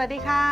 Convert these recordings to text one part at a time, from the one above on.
วัสดีค่ะ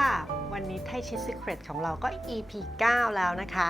วันนี้ไทยชิ s ิ c เ e ตของเราก็ EP 9 แล้วนะคะ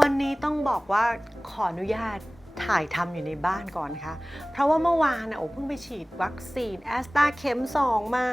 วันนี้ต้องบอกว่าขออนุญาตถ่ายทำอยู่ในบ้านก่อนนะคะเพราะว่าเมื่อวานนะโอ้เพิ่งไปฉีดวัคซีนแอสตราเข็ม 2 มา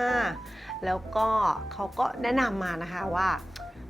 แล้วก็เขาก็แนะนำมานะคะว่า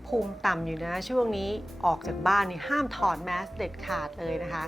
ภูมิต่ำอยู่นะ ช่วงนี้ออกจากบ้านนี่ห้ามถอดแมสเด็ดขาดเลยนะคะ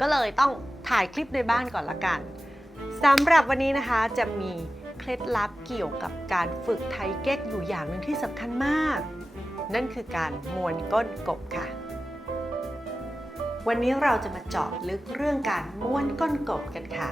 ก็เลยต้องถ่ายคลิปในบ้านก่อนละกัน สำหรับวันนี้นะคะจะมีเคล็ดลับเกี่ยวกับการฝึกไทเก๊กอยู่อย่างหนึ่งที่สำคัญมาก นั่นคือการม้วนก้นกบค่ะ วันนี้เราจะมาเจาะลึกเรื่องการม้วนก้นกบกันค่ะ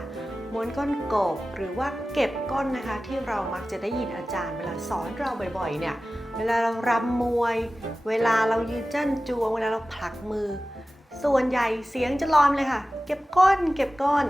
ม้วนก้นกบหรือว่าเก็บก้นนะคะ ที่เรามักจะได้ยินอาจารย์เวลาสอนเราบ่อยๆ เนี่ย เวลาเรารำมวย เวลาเรายืนจั่นจวงเวลาเราผลักมือ ส่วนใหญ่เสียงจะลอมเลยค่ะ เก็บก้น เก็บก้น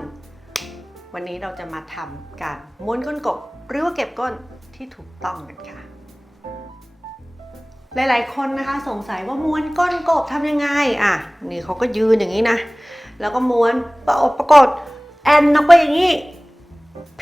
วันนี้เราจะมาทำการม้วนก้นกบ หรือว่าเก็บก้นที่ถูกต้องกันค่ะ หลายๆ คนนะคะสงสัยว่าม้วนก้นกบทำยังไงอะนี่เขาก็ยืนอย่างนี้นะ แล้วก็ม้วนประอบประกฏแอนออกไปอย่างนี้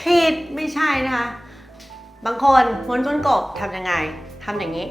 ผิดไม่ใช่นะคะ บางคนม้วนก้นกบทำยังไงทำอย่างนี้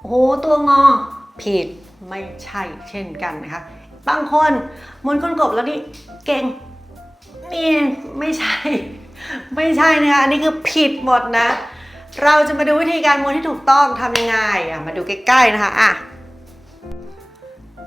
โอ้โหตัวงอผิดไม่ใช่เช่นกันนะคะ บางคนม้วนก้นกบแล้วนี่เก่ง นี่ไม่ใช่ ไม่ใช่นะคะอันนี้คือผิดหมดนะ เราจะมาดูวิธีการม้วนที่ถูกต้องทำยังไงอะมาดูใกล้ๆนะคะอะ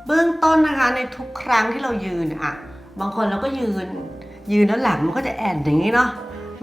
เบื้องต้นนะคะในทุกครั้งที่เรายืนอะ บางคนเราก็ยืน ยืนแล้วหลังมันก็จะแอนอย่างนี้เนาะ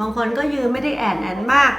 บางคนก็ยืนไม่ได้แอนแอนมาก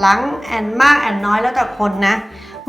หลังแอนมากแอนน้อยแล้วแต่คนนะ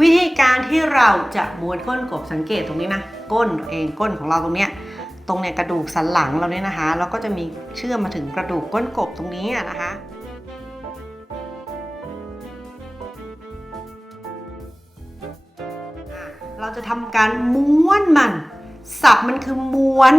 วิธีการที่เราจะม้วนก้นกบสังเกตตรงนี้นะ ก้นตัวเองก้นของเราตรงเนี้ย ตรงเนี่ยกระดูกสันหลังเราเนี่ยนะคะ แล้วก็จะมีเชื่อมมาถึงกระดูกก้นกบตรงนี้นะคะอะเราจะทำการม้วนมันสับมันคือม้วน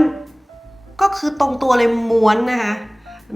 ก็คือตรงตัวเลยม้วนนะคะ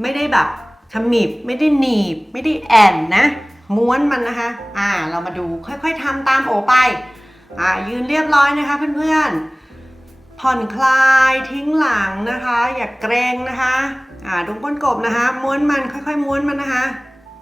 ไม่ได้แบบขมิบไม่ได้หนีบ ไม่ได้แอนนะ ม้วนมันนะคะ อ่า เรามาดูค่อยๆทำตามโอไป อ่ายืนเรียบร้อยนะคะเพื่อนๆ ผ่อนคลายทิ้งหลังนะคะ อย่าเกรงนะคะอ่าตรงก้นกบนะคะ ม้วนมันค่อยๆ ม้วนมันนะคะ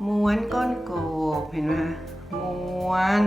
ม้วนก้นกบเห็นไหมคะม้วน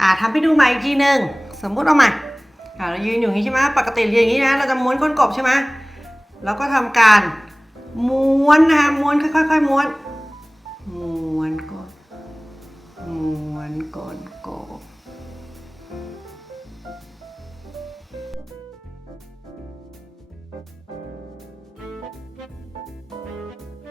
อ่าทำให้ดูใหม่อีกทีหนึ่งสมมุติเอาใหม่อ่าเรายืนอยู่อย่างนี้ใช่ไหมปกติเรียนอย่างนี้นะเราจะม้วนก้นกบใช่ไหมแล้วก็ทำการม้วนนะคะม้วนค่อยๆม้วนม้วนก้นม้วนก้น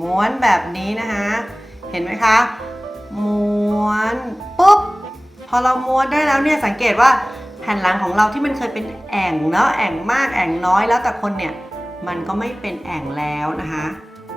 ม้วนแบบนี้นะคะ เห็นไหมคะ ม้วนปุ๊บ พอเราม้วนได้แล้วเนี่ยสังเกตว่าแผ่นหลังของเราที่มันเคยเป็นแอ่งเนาะแอ่งมากแอ่งน้อยแล้วแต่คนเนี่ยมันก็ไม่เป็นแอ่งแล้วนะคะ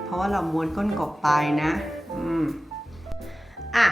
เพราะว่าเราม้วนก้นกบไปนะอืมอะ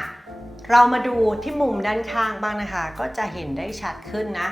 เรามาดูที่มุมด้านข้างบ้างนะคะ ก็จะเห็นได้ชัดขึ้นนะ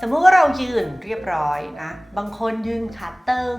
สมมุติว่าเรายืนเรียบร้อยนะ บางคนยืนขาตึง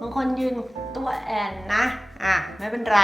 บางคนยืนตัวแอนนะอะไม่เป็นไร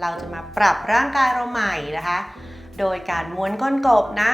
เราจะมาปรับร่างกายเราใหม่นะคะ โดยการม้วนก้นกบนะ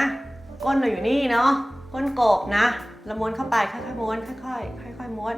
ก้นเราอยู่นี่เนาะก้นกบนะเราม้วนเข้าไปค่อยๆม้วนค่อยๆค่อยๆม้วน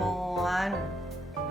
ม้วน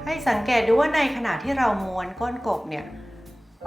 ให้สังเกตดูว่าในขณะที่เราม้วนก้นกบเนี่ย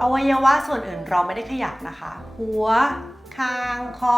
อวัยวะส่วนอื่นเราไม่ได้ขยับนะคะ หัว คาง คอ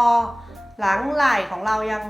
หลังไหล่ของเรายัง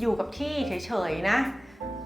อยู่กับที่เฉยๆนะ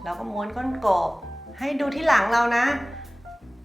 แล้วก็ม้วนก้นกบ ให้ดูที่หลังเรานะ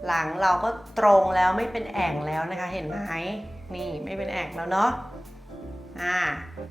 หลังเราก็ตรงแล้วไม่เป็นแอ่งแล้วนะคะ เห็นไหมนี่ไม่เป็นแอ่งแล้วเนาะอ่า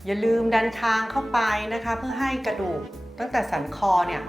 อย่าลืมดันคางเข้าไปนะคะ เพื่อให้กระดูกตั้งแต่สันคอเนี่ย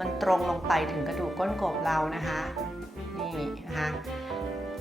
มันตรงลงไปถึงกระดูกก้นกบเรานะคะนี่นะคะ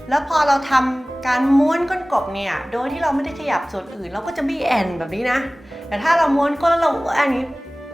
แล้วพอเราทำการม้วนก้นกบเนี่ย โดยที่เราไม่ได้ขยับส่วนอื่น เราก็จะไม่แอนแบบนี้นะ แต่ถ้าเราม้วนก้นเราอันนี้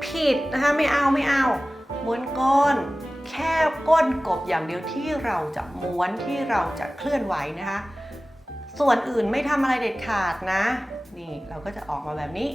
ผิดนะคะไม่เอาไม่เอา ม้วนก้น แค่ก้นกบอย่างเดียวที่เราจะม้วนที่เราจะเคลื่อนไหวนะคะ ส่วนอื่นไม่ทำอะไรเด็ดขาดนะ นี่เราก็จะออกมาแบบนี้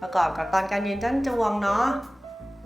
ประกอบกับตอนการยืนจั้นจวงเนาะ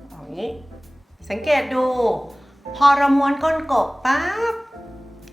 อย่างนี้ สังเกตดู พอเราม้วนก้นกบปั๊บ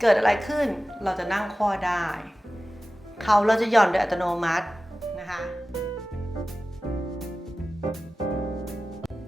เกิดอะไรขึ้น เราจะนั่งข้อได้ เขาเราจะหย่อนโดยอัตโนมัตินะคะ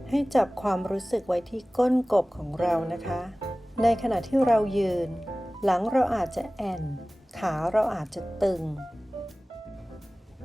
ให้จับความรู้สึกไว้ที่ก้นกบของเรานะคะ ในขณะที่เรายืน หลังเราอาจจะแอน ขาเราอาจจะตึง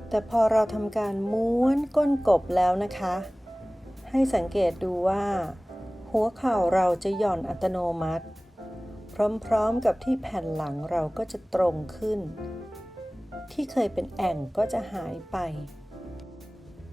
แต่พอเราทำการม้วนก้นกบแล้วนะคะ ให้สังเกตดูว่า หัวเข่าเราจะหย่อนอัตโนมัติ พร้อมๆกับที่แผ่นหลังเราก็จะตรงขึ้น ที่เคยเป็นแอ่งก็จะหายไป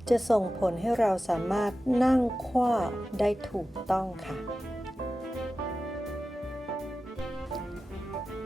จะส่งผลให้เราสามารถนั่งคว้าได้ถูกต้องค่ะ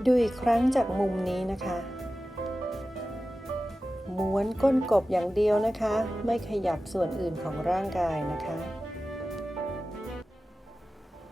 ดูอีกครั้งจากมุมนี้นะคะ ม้วนก้นกบอย่างเดียวนะคะ ไม่ขยับส่วนอื่นของร่างกายนะคะ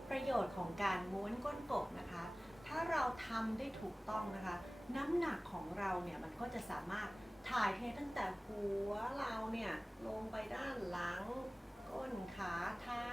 ประโยชน์ของการม้วนก้นกบนะคะ ถ้าเราทำได้ถูกต้องนะคะ น้ำหนักของเราเนี่ยมันก็จะสามารถถ่ายเทตั้งแต่หัวเราเนี่ยลงไปด้านหลัง ก้นขาเท้า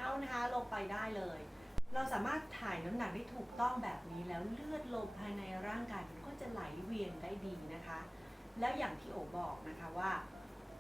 ไปได้เลย เราสามารถถ่ายน้ำหนักได้ถูกต้องแบบนี้แล้วเลือดลมภายในร่างกายมันก็จะไหลเวียนได้ดีนะคะ แล้วอย่างที่โอบอกนะคะว่า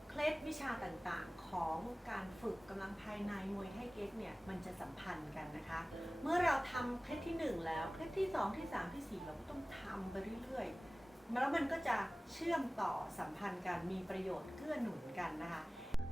เคล็ดวิชาต่างๆ ของการฝึกกำลังภายในมวยไทยเก๊กเนี่ยมันจะสัมพันธ์กันนะคะ เมื่อเราทำเคล็ดที่ 1 แล้วเคล็ดที่ 2 ที่ 3 ที่ 4 เราก็ต้องทำไปเรื่อยๆแล้วมันก็จะเชื่อมต่อสัมพันธ์กันมีประโยชน์เกื้อหนุนกันนะคะ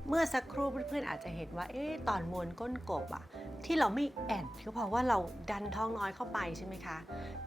เมื่อสักครู่เพื่อนๆอาจจะเห็นว่าเอ๊ะตอนมวนก้นกบอะที่เราไม่แอนก็เพราะว่าเราดันท้องน้อยเข้าไปใช่ไหมคะ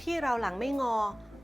ที่เราหลังไม่งอ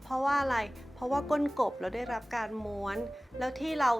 เพราะว่าอะไรเพราะว่าก้นกบเราได้รับการม้วน แล้วที่เรา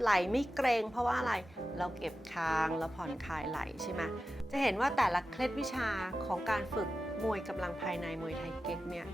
ไหลไม่เกรง เพราะว่าอะไรเราเก็บคางแล้วผ่อนคลายไหลใช่ไหมจะเห็นว่าแต่ละเคล็ดวิชาของการฝึกมวยกำลังภายในมวยไทยเก๊กเนี่ย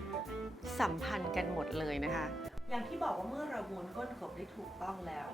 สัมพันธ์กันหมดเลยนะคะ อย่างที่บอกว่าเมื่อเราม้วนก้นกบได้ถูกต้องแล้ว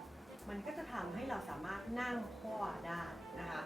มันก็จะทำให้เราสามารถนั่งคว้าได้นะคะ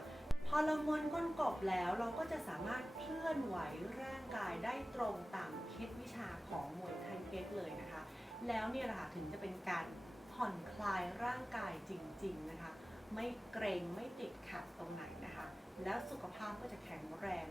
พอเราม้วนก้นกบแล้วเราก็จะสามารถเคลื่อนไหวร่างกายได้ตรงตามเคล็ดวิชาของมวยไทยเก๊กเลยนะคะ แล้วเนี่ยแหละค่ะถึงจะเป็นการผ่อนคลายร่างกายจริง ๆนะคะ ไม่เกรงไม่ติดขัดตรงไหนนะคะ แล้วสุขภาพก็จะแข็งแรง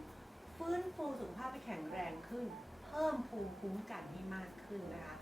ฟื้นฟูสุขภาพให้แข็งแรงขึ้น เพิ่มภูมิคุ้มกันให้มากขึ้นนะคะ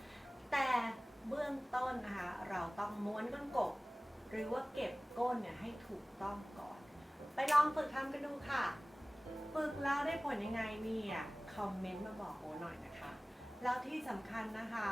แต่เบื้องต้นนะคะ เราต้องม้วนก้นกบ หรือว่าเก็บก้นเนี่ยให้ถูกต้องก่อน ไปลองฝึกทำกันดูค่ะ ฝึกแล้วได้ผลยังไงเนี่ยคอมเมนต์มาบอกโอหน่อยนะคะ แล้วที่สำคัญนะคะ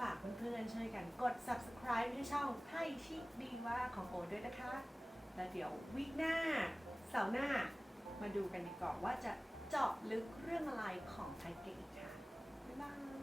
ฝากเพื่อนๆช่วยกันกด subscribe ที่ช่องไทชิดีว่าของโอด้วยนะคะ แล้วเดี๋ยววีคหน้าเสาร์หน้ามาดูกันดีกว่าว่าจะเจาะลึกเรื่องอะไรของไทเก่งค่ะบ๊ายบาย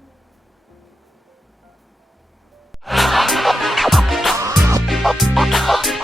Oh, oh, oh, oh.